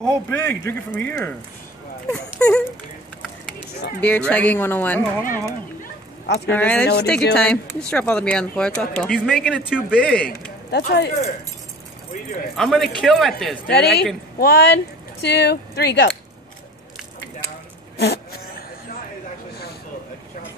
Oh, big. Drink it from here. Beer chugging 101. Hold on, hold on, hold on. All right, let's just take your doing. time. Just drop all the beer on the floor. It's all cool. He's making it too big. That's why. I'm gonna kill at this. Dude. Ready? can- One, two, three, go.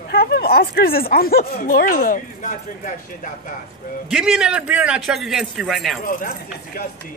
Half of Oscar's is on the oh, floor though. You did not drink that shit that fast, bro. Give me another beer and I'll chug against you right now. Bro, that's disgusting.